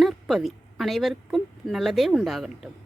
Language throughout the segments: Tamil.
நற்பவி. அனைவருக்கும் நல்லதே உண்டாகட்டும்.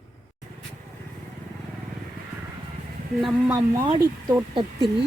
நம்ம மாடி தோட்டத்தில்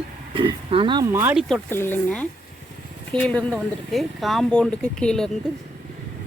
ஆனால் மாடி தோட்டத்தில் இல்லைங்க. கீழேருந்து வந்திருக்கு. காம்பவுண்டுக்கு கீழேருந்து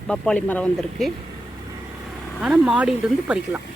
பப்பாளி மரம் வந்திருக்கு. ஆனால் மாடியிலிருந்து பறிக்கலாம்.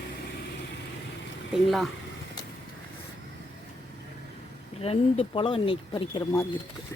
பார்த்தீங்களா ரெண்டு பழம் இன்னைக்கு பறிக்கிற மாதிரி இருக்குது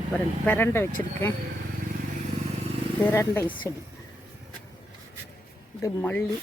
இப்போ பிரண்டை வச்சுருக்கேன். பிரண்டை செடி இது மல்லி.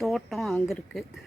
தோட்டம் அங்கே இருக்குது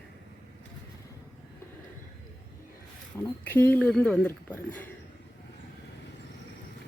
ஆனால் கீழிருந்து வந்திருக்கு பாருங்கள்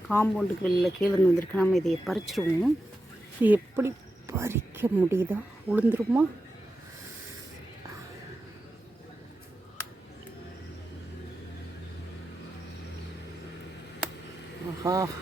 காம்பவுண்டுக்கு வெளியில் கீழேருந்து வந்திருக்கு. நம்ம இதை பறிச்சிருவோம். இது எப்படி பறிக்க முடியுதா? உளுந்துருமா? ஆஹா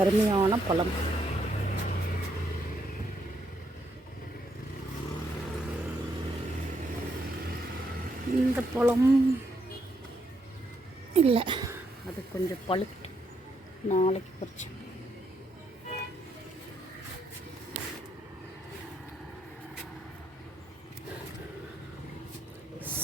அருமையான பழம். இந்த பழம் இல்லை அது கொஞ்சம் பழுத்து நாளைக்கு பறிச்சு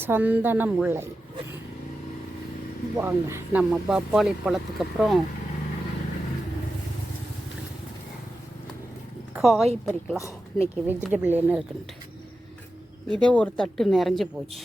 சந்தன முல்லை. வாங்க. நம்ம பப்பாளி பழத்துக்கு அப்புறம் காய் பறிக்கலாம். இன்றைக்கி வெஜிடபிள் என்ன இருக்குன்ட்டு. இதே ஒரு தட்டு நிறைஞ்சு போச்சு.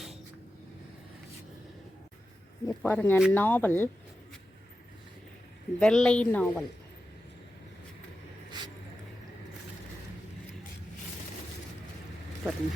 இங்கே பாருங்கள் நாவல். வெள்ளை நாவல். பாருங்க.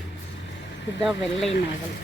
இதுதான் வெள்ளை நாவல்.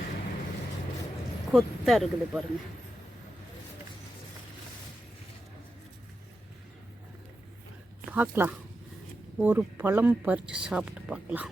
கொத்தாக இருக்குது பாருங்கள் பார்க்கலாம். ஒரு பழம் பறித்து சாப்பிட்டு பார்க்கலாம்.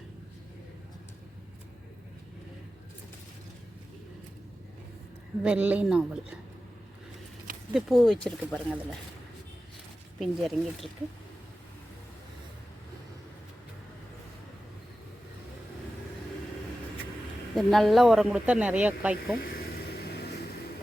வெள்ளை நாவல். இது பூ வச்சுருக்கு பாருங்க அதில். பிஞ்சு இறங்கிட்டுருக்கு இது நல்லா உரம் கொடுத்தா நிறைய காய்க்கும்.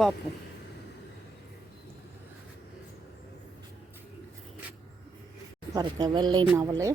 பார்ப்போம். பாருங்க வெள்ளை நாவல்.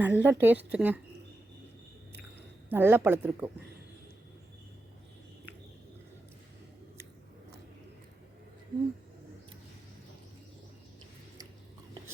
நல்ல டேஸ்ட்டுங்க. நல்லா பழுத்திருக்கும்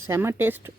செம டேஸ்ட்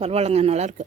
பரவாயில்லைங்க நல்லாயிருக்கு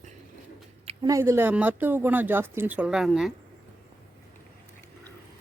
ஆனால் இதில் மருத்துவ குணம் ஜாஸ்தின்னு சொல்கிறாங்க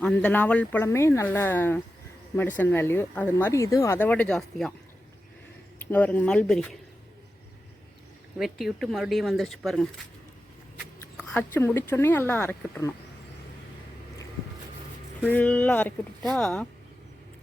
அந்த நாவல் பழமே நல்ல மெடிசன் வேல்யூ அது மாதிரி இதுவும் அதை விட ஜாஸ்தியாக இங்கே பாருங்க மல்பெரி வெட்டி விட்டு மறுபடியும் வந்துருச்சு பாருங்க. காய்ச்சி முடித்தோடனே எல்லாம் அரைக்கி விட்டுறணும் ஃபுல்லாக அரைக்கி விட்டுட்டா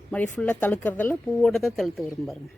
மறுபடியும் ஃபுல்லாக தழுக்கிறதெல்லாம் பூவோட தான் தழுத்து வரும் பாருங்கள்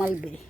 மல்பெரி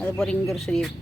அது போல் இங்கே ஒரு செடி இருக்கு.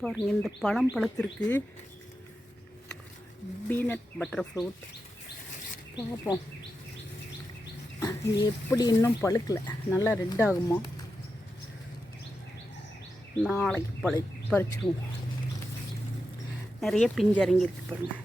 பாருங்க இந்த பழம் பழத்திற்கு பீனட் பட்டர் ஃப்ரூட் பார்ப்போம். இது எப்படி இன்னும் பழுக்கலை. நல்லா ரெட் ஆகுமா? நாளைக்கு பழு பறிச்சிருவோம். நிறைய பிஞ்சு இறங்கியிருக்கு பாருங்கள்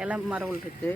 இலை மரம் இருக்குது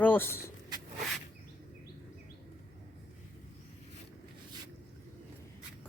ரோஸ்.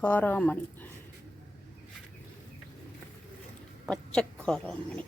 காராமணி. பச்சை காராமணி.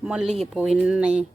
மல்லிகைப்பூ இன்னை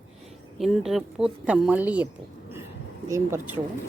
இன்று பூத்த மல்லிகைப்பூ. இதையும் பறிச்சிருவோம்.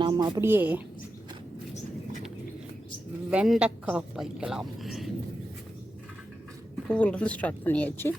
நாம் அப்படியே வெண்டைக்காய் பறிக்கலாம். பூவிலிருந்து ஸ்டார்ட் பண்ணியாச்சு.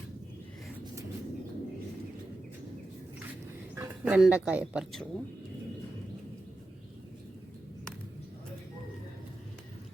வெண்டைக்காயை பறிச்சிருவோம்.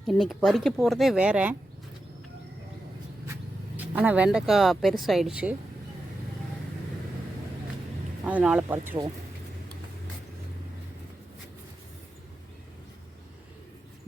இன்றைக்கி பறிக்க போகிறதே வேற. ஆனால் வெண்டைக்காய் பெருசாயிடுச்சு. அதனால் பறிச்சிருவோம்.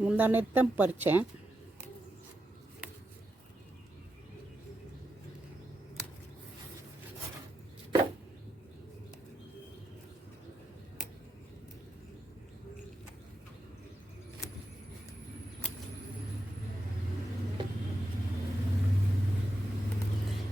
முந்தா நேத்தான் பறித்தேன்.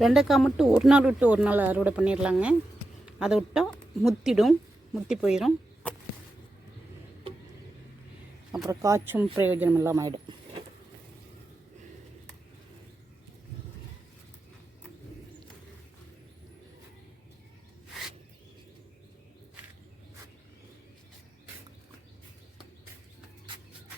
வெண்டைக்காய் மட்டும் ஒரு நாள் விட்டு ஒரு நாள் அறுவடை பண்ணிடலாங்க. அதை விட்டால் முத்திடும் முத்தி போயிடும் அப்புறம் காய்ச்சும் பிரயோஜனம் இல்லாமல் ஆகிடும்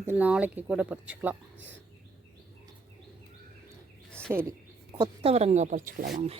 இது நாளைக்கு கூட பறிச்சுக்கலாம். சரி கொத்தவரங்காய் பறிச்சுக்கலாம் வாங்க.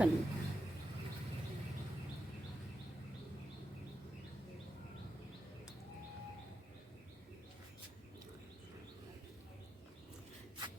கண்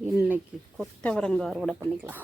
இன்னைக்கு கொத்தவரங்காய் அறுவடை பண்ணிக்கலாம்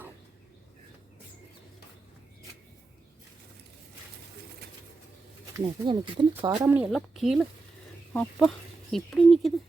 நிறைய நிற்கிதுன்னு காராமணி எல்லாம் கீழே. அப்பா இப்படி நிற்கிது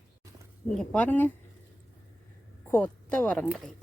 இங்கே பாருங்க கொத்தவரங்காய்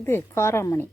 இது காராமணி.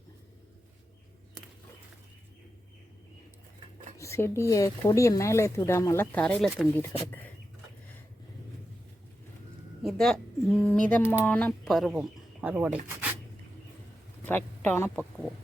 செடியை கொடியை மேலே ஏற்றி விடாமலாம் தரையில் தொங்கிட்டு கிடக்கு. இதை மிதமான பருவம் அறுவடை. கரெக்டான பக்குவம்.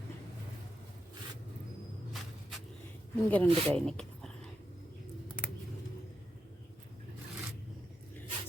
இங்கே ரெண்டு காய் நிற்கிது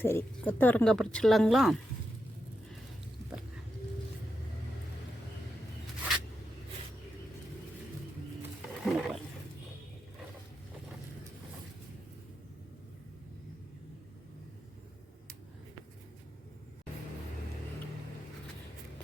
சரி கொத்தவரங்காய் பறிச்சிடலாங்களா பாருங்க. இங்க பாருங்க.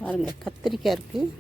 பாருங்கள் கத்திரிக்காய் இருக்குது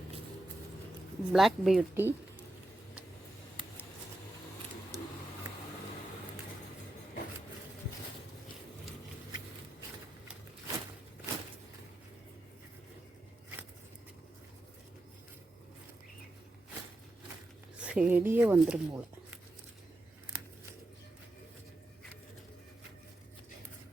பிளாக் பியூட்டி செடியே வந்துடும் போல.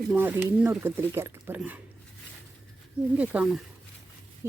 அது இன்னொரு கத்திரிக்காய் இருக்குது பாருங்கள் எங்கே காணும்?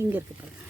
இங்கே இருக்குது பாருங்கள்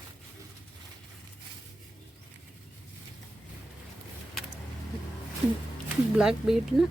பிளாக் பியூட்டினா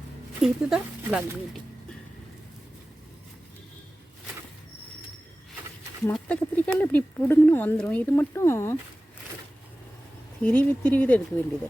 இதுதான் பிளாக் பியூட்டி மற்ற கத்திரிக்காயில் இப்படி பிடுங்கன்னு வந்துடும் இது மட்டும் திருவி திருவி தான் எடுக்க வேண்டியது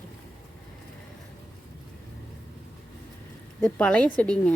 இது பழைய செடிங்க.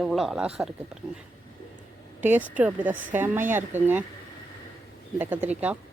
எவ்வளோ அழகாக இருக்குது பாருங்க. டேஸ்ட்டும் அப்படி தான் செமையாக இருக்குங்க. இந்த கத்திரிக்காய்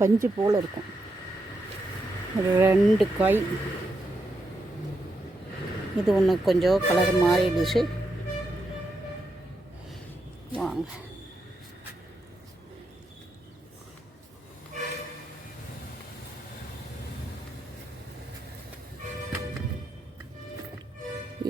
பஞ்சு போல் இருக்கும். ரெண்டு காய். இது ஒன்று கொஞ்சம் கலர் மாறிடுச்சு. வாங்க.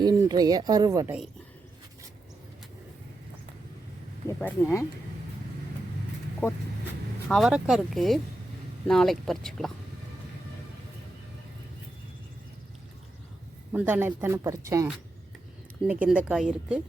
இன்றைய அறுவடை. பாருங்கள் கொத் அவரைக்காய் இருக்குது நாளைக்கு பறிச்சுக்கலாம். முந்தா தானே பறித்தேன் இன்றைக்கி இந்த காய் இருக்குது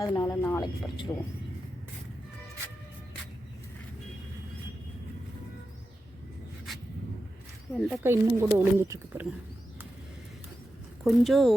அதனால் நாளைக்கு பறிச்சிடுவோம் வெண்டைக்காய் இன்னும் கூட ஒளிஞ்சிட்ருக்கு பாருங்கள் கொஞ்சம்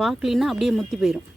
பார்க்கலின்னா அப்படியே முத்தி போயிடும்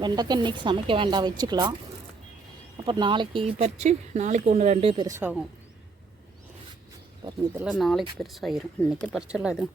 வெண்டைக்காய் இன்றைக்கி சமைக்க வேண்டாம் வச்சுக்கலாம். அப்புறம் நாளைக்கு பறித்து நாளைக்கு ஒன்று ரெண்டு பெருசாகும். பாருங்க இதெல்லாம் நாளைக்கு பெருசாகிடும் இன்றைக்கி பறிச்சிடலாம் எதுவும்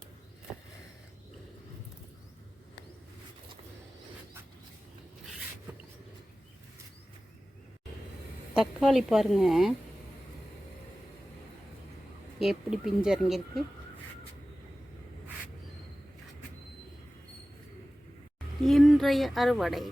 தக்காளி பாருங்க. எப்படி பிஞ்சு இறங்கியிருக்கு. இன்றைய அறுவடை.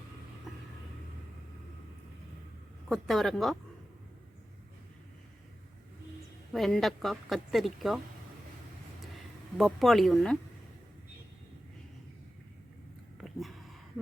கொத்தவரங்காய் வெண்டைக்காய் கத்தரிக்காய் பப்பாளி ஒன்று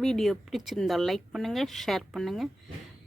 வீடியோ பிடிச்சிருந்தால் லைக் பண்ணுங்கள் ஷேர் பண்ணுங்கள்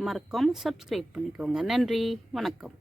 மறக்காமல் சப்ஸ்கிரைப் பண்ணிக்கோங்க. நன்றி வணக்கம்.